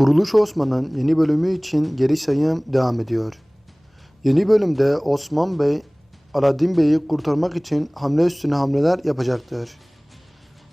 Kuruluş Osman'ın yeni bölümü için geri sayım devam ediyor. Yeni bölümde Osman Bey, Aladdin Bey'i kurtarmak için hamle üstüne hamleler yapacaktır.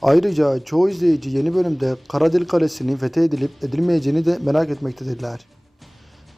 Ayrıca çoğu izleyici yeni bölümde Karadil Kalesi'nin fethedilip edilmeyeceğini de merak etmektedirler.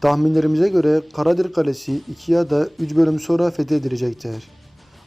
Tahminlerimize göre Karadil Kalesi 2 ya da 3 bölüm sonra fethedilecektir.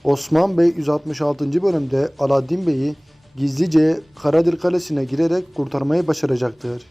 Osman Bey 166. bölümde Aladdin Bey'i gizlice Karadil Kalesi'ne girerek kurtarmayı başaracaktır.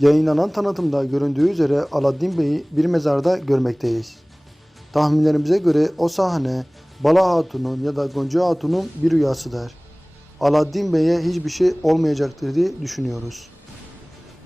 Yayınlanan tanıtımda göründüğü üzere Aladdin Bey'i bir mezarda görmekteyiz. Tahminlerimize göre o sahne Bala Hatun'un ya da Gonca Hatun'un bir rüyasıdır. Aladdin Bey'e hiçbir şey olmayacaktır diye düşünüyoruz.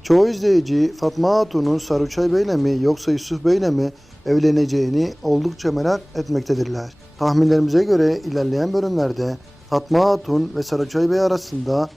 Çoğu izleyici Fatma Hatun'un Saruçay Bey'le mi yoksa Yusuf Bey'le mi evleneceğini oldukça merak etmektedirler. Tahminlerimize göre ilerleyen bölümlerde Fatma Hatun ve Saruçay Bey arasında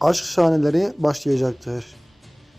aşk sahneleri başlayacaktır.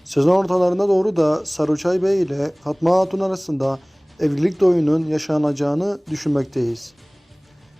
Sezon ortalarına doğru da Saruçay Bey ile Fatma Hatun arasında evlilik doyunun yaşanacağını düşünmekteyiz.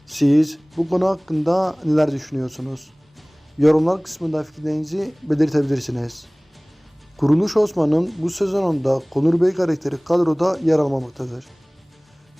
Siz bu konu hakkında neler düşünüyorsunuz? Yorumlar kısmında fikirlerinizi belirtebilirsiniz. Kuruluş Osman'ın bu sezonunda Konur Bey karakteri kadroda yer almamaktadır.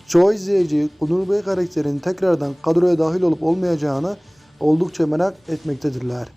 Çoğu izleyici Konur Bey karakterinin tekrardan kadroya dahil olup olmayacağını oldukça merak etmektedirler.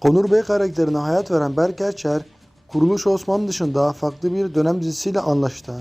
Konur Bey karakterine hayat veren Berk Erçer, Kuruluş Osman dışında farklı bir dönem dizisiyle anlaştı.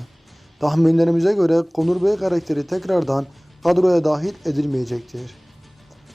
Tahminlerimize göre Konur Bey karakteri tekrardan kadroya dahil edilmeyecektir.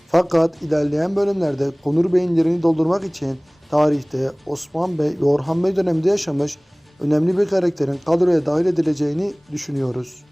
Fakat ilerleyen bölümlerde Konur Bey'in yerini doldurmak için tarihte Osman Bey ve Orhan Bey döneminde yaşamış önemli bir karakterin kadroya dahil edileceğini düşünüyoruz.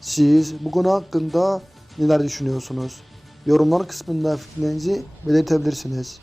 Siz bu konu hakkında neler düşünüyorsunuz? Yorumlar kısmında fikirlerinizi belirtebilirsiniz.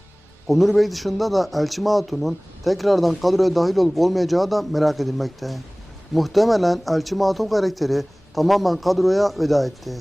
Onur Bey dışında da Elçime Hatun'un tekrardan kadroya dahil olup olmayacağı da merak edilmekte. Muhtemelen Elçime Hatun karakteri tamamen kadroya veda etti.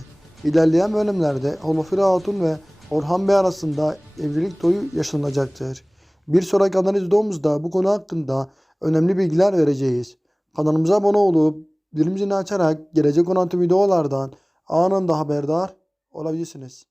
İlerleyen bölümlerde Holofira Hatun ve Orhan Bey arasında evlilik toyu yaşanacaktır. Bir sonraki analiz videomuzda bu konu hakkında önemli bilgiler vereceğiz. Kanalımıza abone olup bildirim zilini açarak gelecek olan videolardan anında haberdar olabilirsiniz.